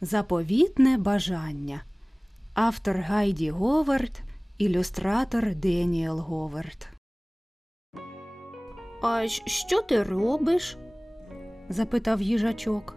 Заповітне бажання. Автор Гайді Говард, ілюстратор Деніел Говард. А що ти робиш? запитав їжачок.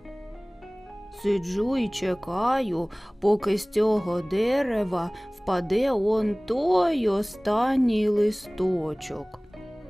Сиджу і чекаю, поки з цього дерева впаде он той останній листочок.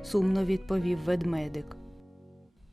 сумно відповів ведмедик.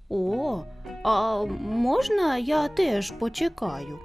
О, а можна я теж почекаю?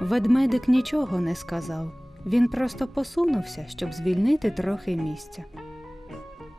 Ведмедик нічого не сказав. Він просто посунувся, щоб звільнити трохи місця.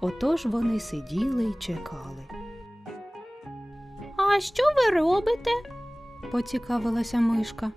Отож вони сиділи й чекали. А що ви робите? Поцікавилася мишка.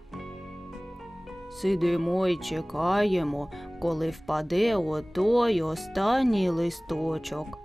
Сидимо й чекаємо, коли впаде отой останній листочок.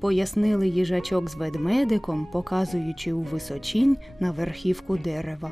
Пояснили їжачок з ведмедиком, показуючи у височінь на верхівку дерева.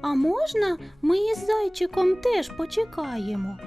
А можна ми із зайчиком теж почекаємо?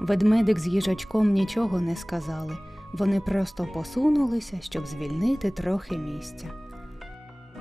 Ведмедик з їжачком нічого не сказали. Вони просто посунулися, щоб звільнити трохи місця.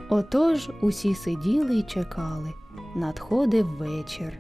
Отож усі сиділи й чекали. Надходив вечір.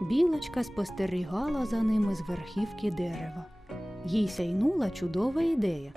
Білочка спостерігала за ними з верхівки дерева. Їй сяйнула чудова ідея.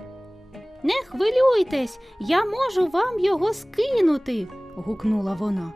Не хвилюйтесь, я можу вам його скинути. Гукнула вона.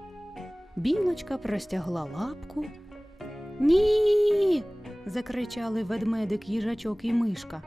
Білочка простягла лапку. Ні. закричали ведмедик, їжачок і мишка.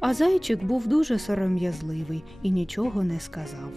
А зайчик був дуже сором'язливий і нічого не сказав.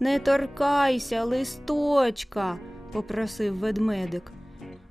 Не торкайся, листочка, попросив ведмедик.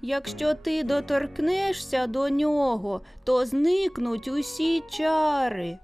Якщо ти доторкнешся до нього, то зникнуть усі чари.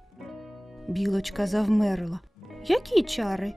Білочка завмерла. Які чари?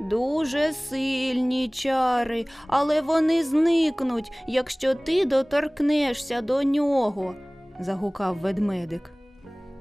Дуже сильні чари, але вони зникнуть, якщо ти доторкнешся до нього. загукав ведмедик.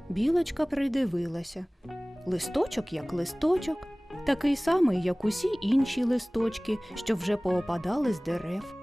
Білочка придивилася. Листочок як листочок, такий самий, як усі інші листочки, що вже поопадали з дерев.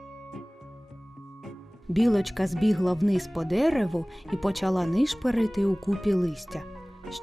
Білочка збігла вниз по дереву і почала нишпорити у купі листя.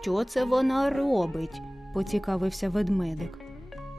Що це вона робить? Поцікавився ведмедик.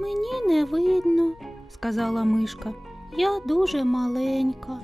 Мені не видно, сказала мишка. я дуже маленька.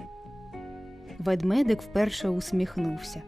Ведмедик вперше усміхнувся.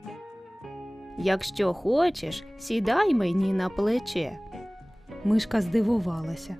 Якщо хочеш, сідай мені на плече. Мишка здивувалася.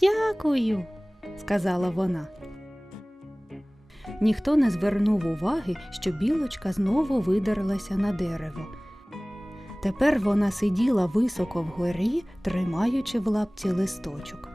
Дякую. сказала вона. Ніхто не звернув уваги, що білочка знову видерлася на дерево. Тепер вона сиділа високо вгорі, тримаючи в лапці листочок.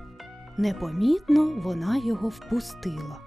Непомітно вона його впустила.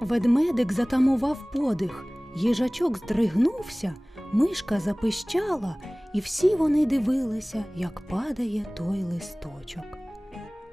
Ведмедик затамував подих, їжачок здригнувся, мишка запищала, і всі вони дивилися, як падає той листочок.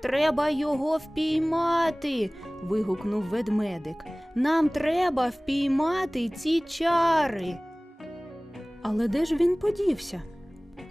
Треба його впіймати. вигукнув ведмедик. Нам треба впіймати ці чари. Але де ж він подівся?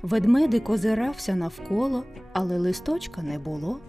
Ведмедик озирався навколо, але листочка не було.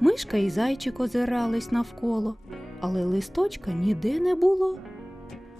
Мишка і зайчик озирались навколо, але листочка ніде не було.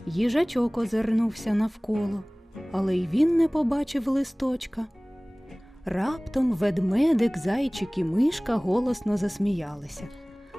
Їжачок озирнувся навколо, але й він не побачив листочка. Раптом ведмедик, зайчик і мишка голосно засміялися.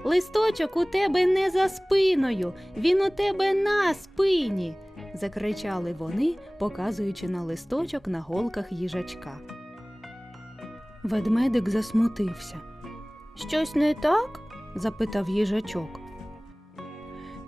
Листочок у тебе не за спиною, він у тебе на спині. закричали вони, показуючи на листочок на голках їжачка. Ведмедик засмутився. Щось не так? запитав їжачок.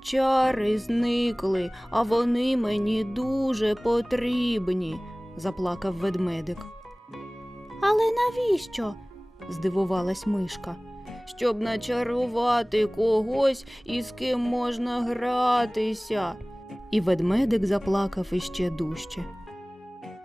Чари зникли, а вони мені дуже потрібні, заплакав ведмедик. Але навіщо? здивувалась мишка. Щоб начарувати когось, із ким можна гратися. І ведмедик заплакав іще дужче.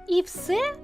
І все?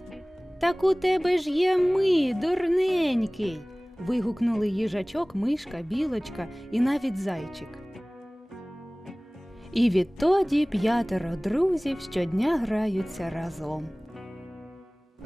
Так у тебе ж є ми, дурненький. Вигукнули їжачок, мишка, білочка і навіть зайчик. І відтоді п'ятеро друзів щодня граються разом.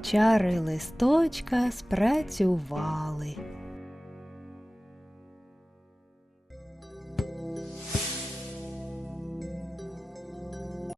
Чари листочка спрацювали.